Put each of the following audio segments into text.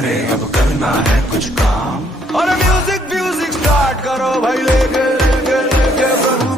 करे अब करना है कुछ काम। और म्यूज़िक म्यूज़िक स्टार्ट करो भाई लेके लेके लेके प्रभु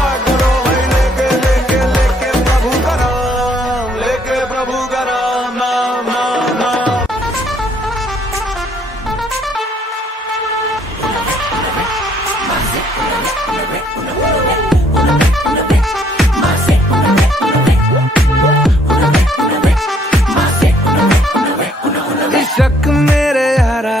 शक मेरे यारा,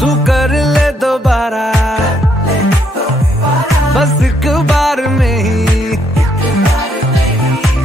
तू कर ले दोबारा। बस बार में ही,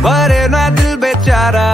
भरे ना दिल बेचारा।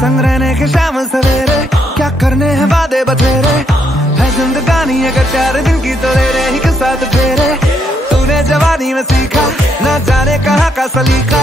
संग रहने के शाम सवेरे, क्या करने हैं वादे बतेरे है जिंदगानी अगर चार दिन की तो ले रहे साथ फेरे। तूने जवानी में सीखा, ना जाने कहाँ का सलीका।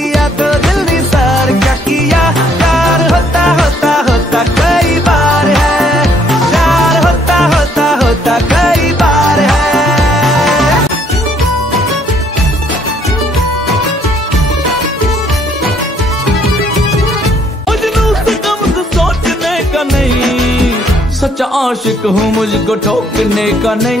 आशिक हूँ मुझको ठोकने का नहीं।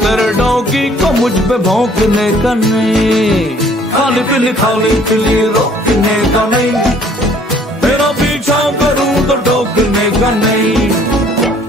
तेरे डोगी को मुझ पे भौंकने का नहीं। खाली पिली खाली पिली रोकने का नहीं। तेरा पीछा करूँ तो ठोकने का नहीं।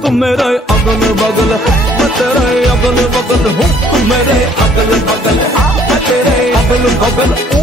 तुम मेरे अगल बगल मैं तेरे अगल बगल हूँ। तुम मेरे अगल बगल मैं तेरे अगल बगल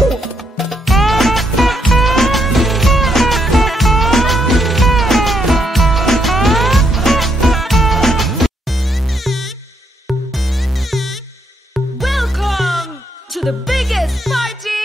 to the biggest party,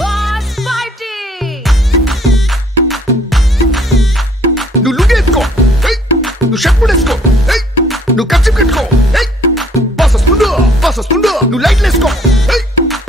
Boss Party! నువ్వు లుగేసుకో ఏయ్! నువ్వు షర్ట్ వేసుకో నువ్వు కచ్చిప్ కట్టుకో ఏయ్! బాస్ వస్తుండు బాస్ వస్తుండు నువ్వు లైట్లు వేసుకో ఏయ్!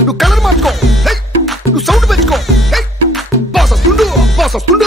నువ్వు కలర్ మార్చుకో ఏయ్! నువ్వు సౌండ్ పెంచుకో ఏయ్! బాస్ వస్తుండు బాస్ వస్తుండు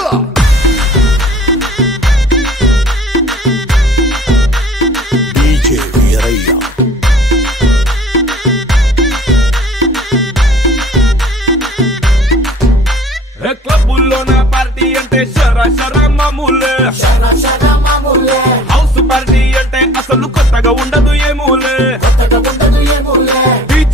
షరా షరా మామూలే. హౌస్ పార్టీ అంటే అసలు కొత్తగా ఉండదు ఏమూలే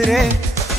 फिरे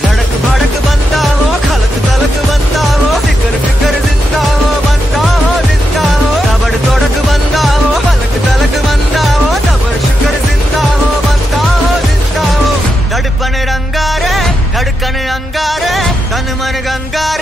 लड़क भड़क बंदा हो खलक तलक बंदा हो फिकर फिकर जिंदा हो बंदा हो जिंदा हो तबड़ तोड़क बंदा हो हलक तलक बंदा हो तबड़ शुकर जिंदा हो बंदा हो जिंदा हो धड़पन रंगारे धड़कन अंगारे तन मन गंगारे